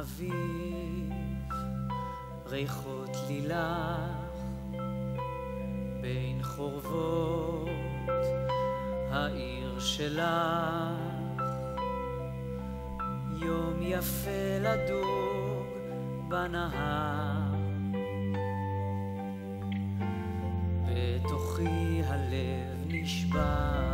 אביב, ריחות לילך בין חורבות העיר שלך. יום יפה לדוג בנהר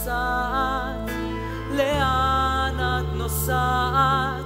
נוסעת? לאן את נוסעת?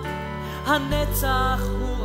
הנצח הוא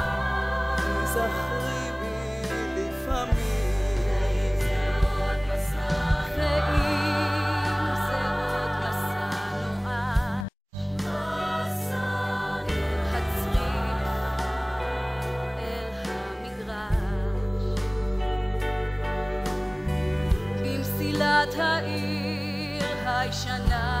שכונת העיר הישנה.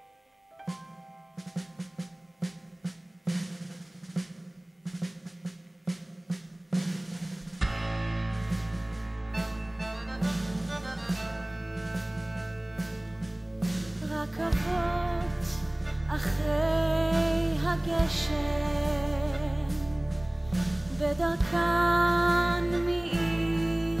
בדרכן מעיר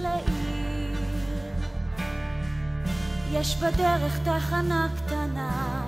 לעיר יש בדרך תחנה קטנה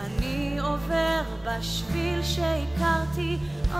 אני עובר בשביל שהכרתי או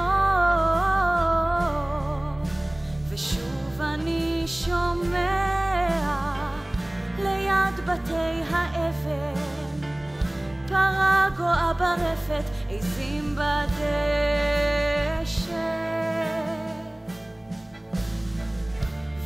ושוב אני שומע ליד בתי האבל. פרה גואה ברפת, עזים בדשא.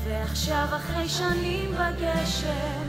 ועכשיו אחרי שנים בגשם,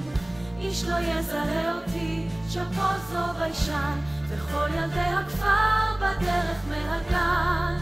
איש לא יזהה אותי, שפה זו ביישן, וכל ילדי הכפר בדרך מהגן,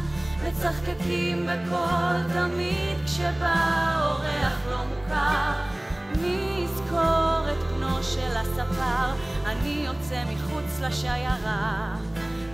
מצחקקים בקול תמיד כשבא אורח לא מוכר. מי יזכור את בנו של הספר? אני יוצא מחוץ לשיירה,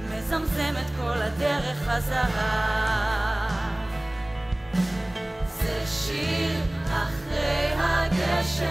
מזמזם את כל הדרך חזרה. זה שיר אחרי הגשם,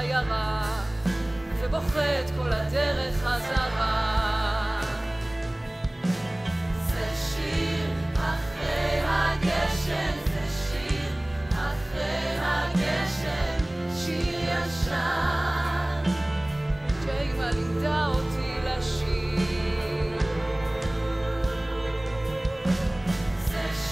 מחוץ לשיירה, ובוכה את כל הדרך חזרה.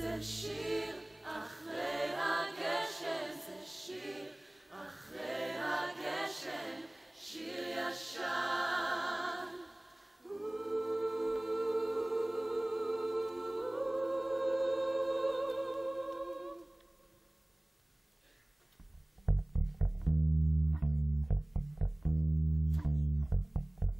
זה שיר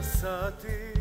כשנסעתי,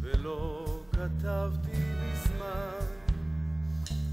ולא כתבתי מזמן.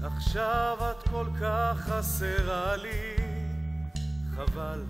עכשיו את כל כך חסרה לי, חבל,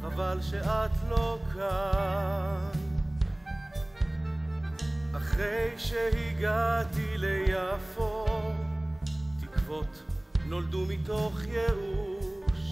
חבל שאת לא כאן. אחרי שהגעתי ליפו, תקוות נולדו מתוך ייאוש.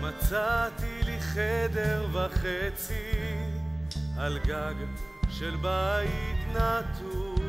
מצאתי לי חדר וחצי על גג של בית נטוש.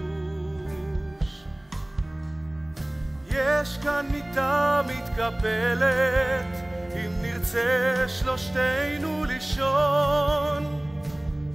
יש כאן מיטה מתקפלת, אם נרצה שלושתנו לישון.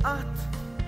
את,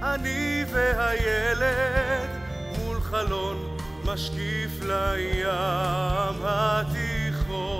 אני והילד, מול חלון משקיף לים התיכון.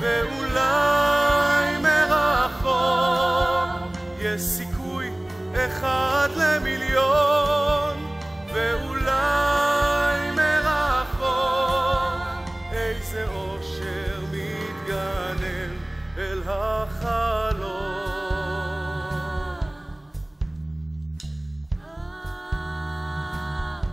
ואולי יש סיכוי אחד למיליון,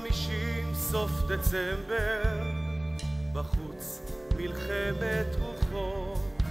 חמישים, סוף דצמבר, בחוץ מלחמת רוחות.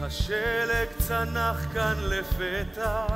השלג צנח כאן לפתע,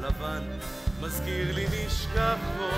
לבן מזכיר לי נשכחות.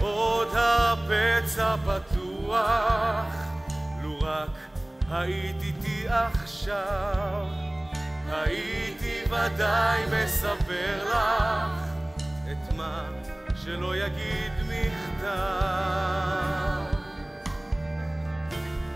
עוד הפצע פתוח, לו רק היית איתי עכשיו, הייתי ודאי מספר לך את מה שלא יגיד מכתב.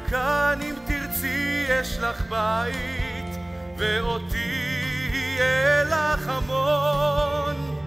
כאן אם תרצי יש לך בית, ואותי יהיה לך המון.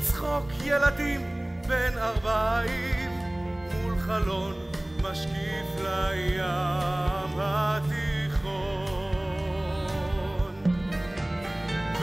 צחוק ילדים בן ארבעים, מול חלון משקיף לים התיכון.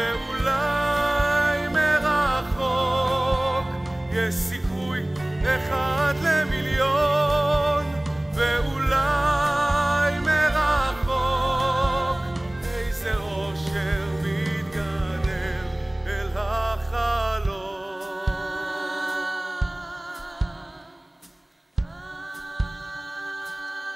ואולי מרחוק יש סיכוי אחד למיליון,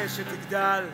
חכה שתגדל,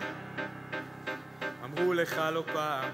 אמרו לך לא פעם.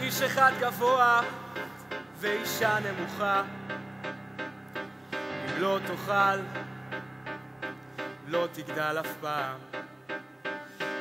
איש אחד גבוה ואישה נמוכה. אם לא תאכל, לא תגדל אף פעם.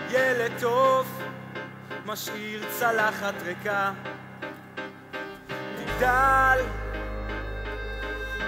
ילד טוב משאיר צלחת ריקה. תגדל,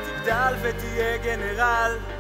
תגדל ותהיה גנרל.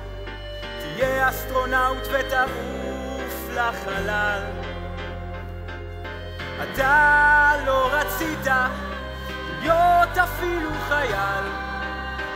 תהיה אסטרונאוט ותעוף לחלל. אתה לא רצית להיות אפילו חייל,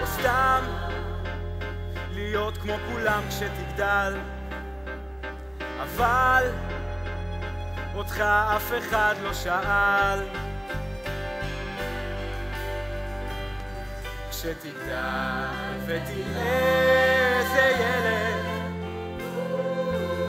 או סתם להיות כמו כולם כשתגדל. אבל אותך אף אחד לא שאל. כשתגדל ותראה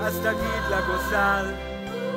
אז תגיד לגוזל,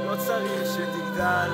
לא צריך שתגדל.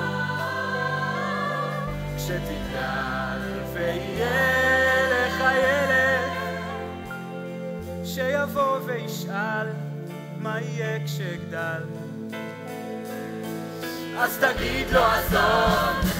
כשתגדל ויהיה לך ילד, שיבוא וישאל מה יהיה כשאגדל. אז תגיד לו עזוב,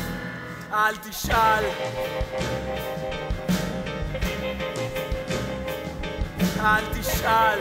אל תשאל. אל תשאל.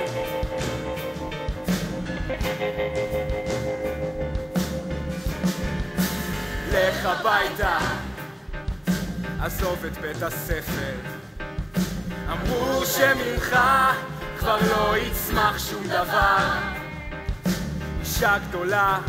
לך הביתה, עזוב את בית הספר. אמרו שממך כבר לא יצמח שום דבר. אישה גדולה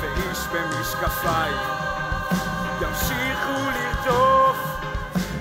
ואיש במשקפיים ימשיכו לרדוף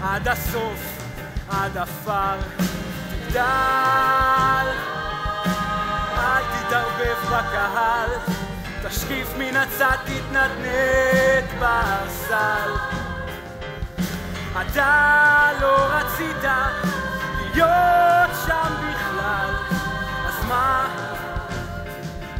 עד הסוף, עד עפר. תגדל תתערבב בקהל, תשקיף מן הצד, תתנדנד בסל. אתה לא רצית להיות שם בכלל, אז מה?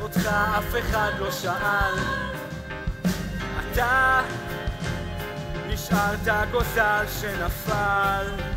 אותך אף אחד לא שאל. אתה נשארת גוזל שנפל.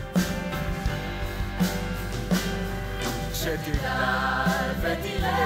כשתגדל ותראה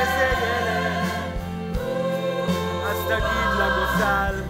איזה ילד אז תגיד לגוזל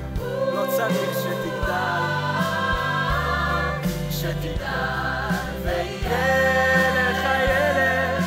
לא צריך שתגדל כשתגדל ויהיה לך ילד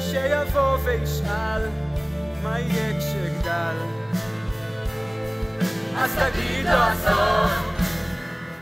שיבוא וישאל מה יהיה כשאגדל אז תגיד לו הסוף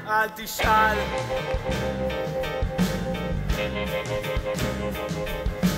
אל תשאל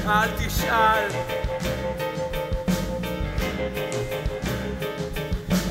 אל תשאל.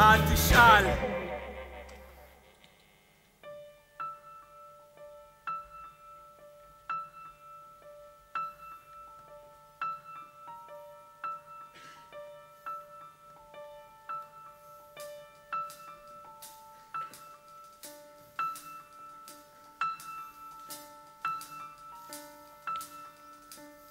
אל תשאל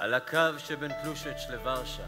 על הקו שבין פלושץ' לוורשה,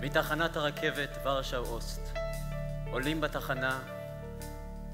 מתחנת הרכבת ורשה אוסט, עולים בתחנה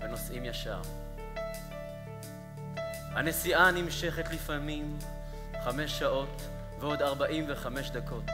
ונוסעים ישר. הנסיעה נמשכת לפעמים חמש שעות ועוד ארבעים וחמש דקות,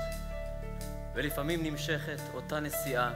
ולפעמים נמשכת אותה נסיעה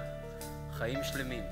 חיים שלמים,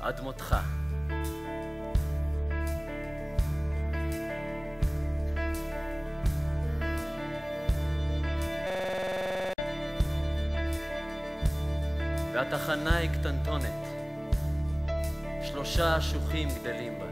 עד מותך. והתחנה היא קטנטונת. שלושה אשוחים גדלים בה.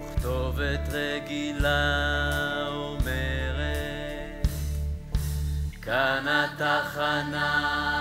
וכתובת רגילה אומרת כאן התחנה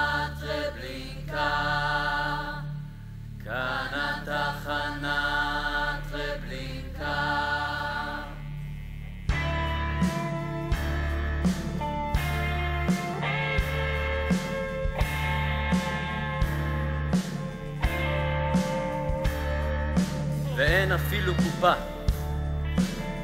אפילו קופה.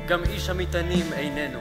גם איש המטענים איננו.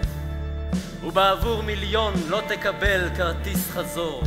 ובעבור מיליון לא תקבל כרטיס חזור.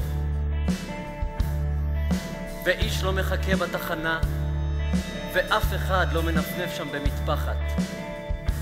ואיש לא מחכה בתחנה, ואף אחד לא מנפנף שם במטפחת.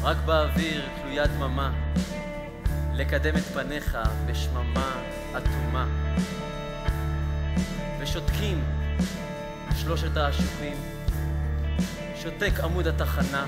רק באוויר תלויה דממה, לקדם את פניך בשממה אטומה. ושותקים שלושת האשוחים. שותק עמוד התחנה,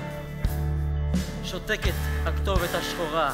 שותקת הכתובת השחורה.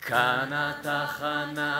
כאן התחנה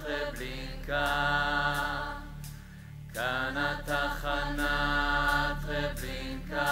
טרבלינקה, כאן התחנה טרבלינקה.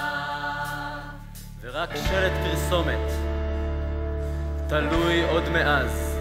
ורק שלט פרסומת, תלוי עוד מאז.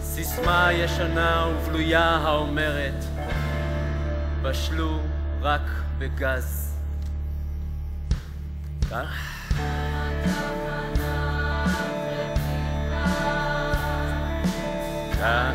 סיסמה ישנה ובלויה האומרת, בשלו רק בגז. כאן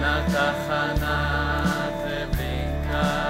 התחנה טרבלינקה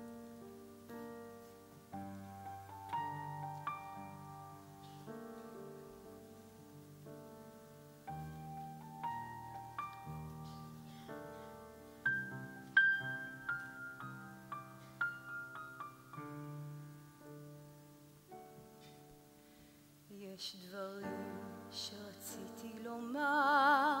יש דברים שרציתי לומר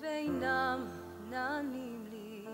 ואינם נענים לי.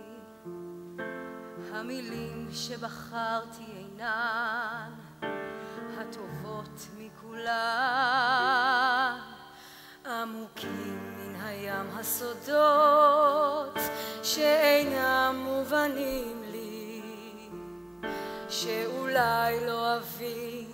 המילים שבחרתי אינן הטובות מכולן עמוקים מן הים הסודות שאינם מובנים לי שאולי לא אבין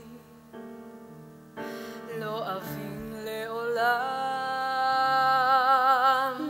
לא אבין לעולם.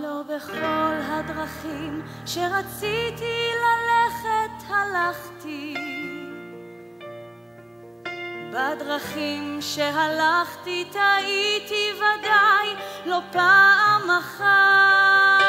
לא בכל הדרכים שרציתי ללכת הלכתי. בדרכים שהלכתי טעיתי ודאי לא פעם אחת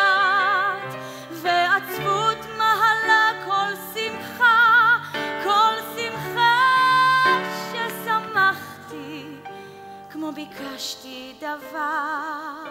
ביקשתי דבר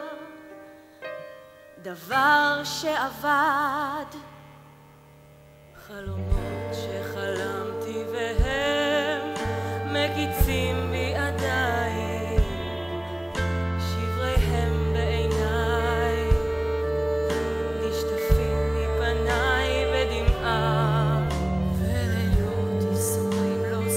דבר שעבד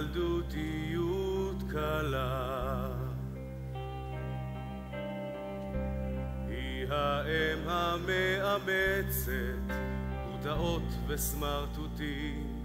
ילדותיות קלה. היא האם המאמצת גודעות וסמרטוטים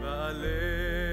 בעלי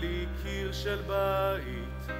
לי קיר של בית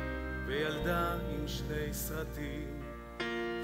וילדה עם שני סרטים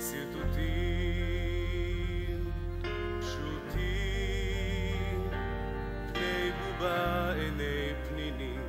שרטוטים פשוטים פני בובה עיני פנינים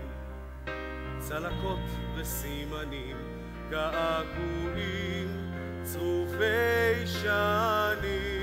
צלקות וסימנים, געגועים צרופי שנים.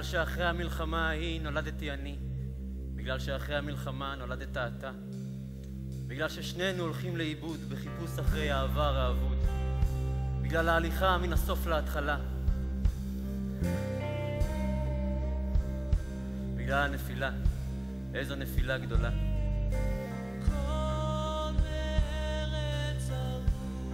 בגלל שאחרי המלחמה ההיא נולדתי אני. בגלל שאחרי המלחמה נולדת אתה. בגלל ששנינו הולכים לאיבוד בחיפוש אחרי העבר האבוד. בגלל ההליכה מן הסוף להתחלה. בגלל הנפילה. איזו נפילה גדולה.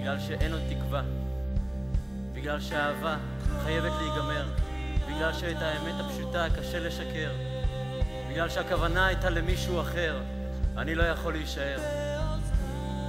בגלל שאין עוד תקווה. בגלל שהאהבה חייבת להיגמר. בגלל שאת האמת הפשוטה קשה לשקר. בגלל שהכוונה הייתה למישהו אחר, אני לא יכול להישאר.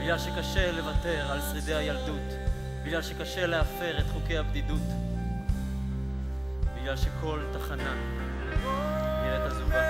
בגלל שקשה לוותר על שרידי הילדות. בגלל שקשה להפר את חוקי הבדידות. בגלל שכל תחנה נראית עזובה.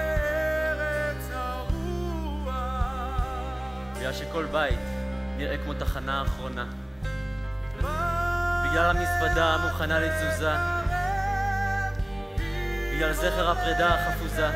בגלל שכל בית נראה כמו תחנה אחרונה. בגלל המזוודה המוכנה לתזוזה. בגלל זכר הפרידה החפוזה.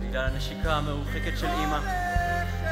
בגלל הנשיקה המרוחקת של אמא.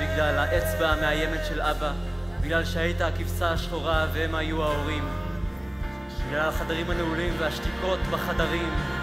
בגלל האצבע המאיימת של אבא. בגלל שהיית הכבשה השחורה והם היו ההורים. בגלל החדרים הנעולים והשתיקות בחדרים.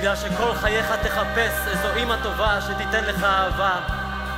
בגלל שכל חייך תחפש איזו אימא טובה שתיתן לך אהבה.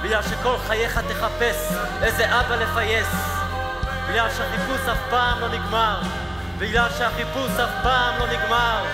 בגלל שכל חייך תחפש איזה אבא לפייס. בגלל שהחיפוש אף פעם לא נגמר. בגלל שהחיפוש אף פעם לא נגמר.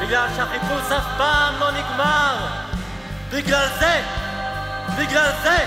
בגלל שהחיפוש אף פעם לא נגמר. בגלל זה! בגלל זה!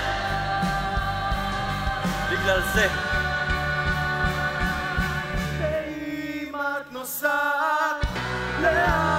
בגלל זה! אם את נוסעת, לאן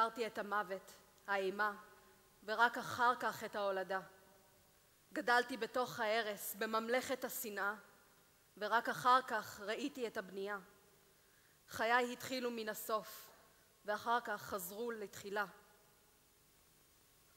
הכרתי את המוות, האימה, ורק אחר כך את ההולדה. גדלתי בתוך ההרס, בממלכת השנאה, ורק אחר כך ראיתי את הבנייה. חיי התחילו מן הסוף, ואחר כך חזרו לתחילה.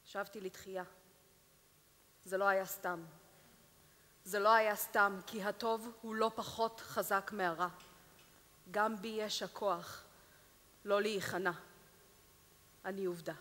שבתי לתחייה. זה לא היה סתם. זה לא היה סתם, כי הטוב הוא לא פחות חזק מהרע. גם בי יש הכוח לא להיכנע. אני עובדה.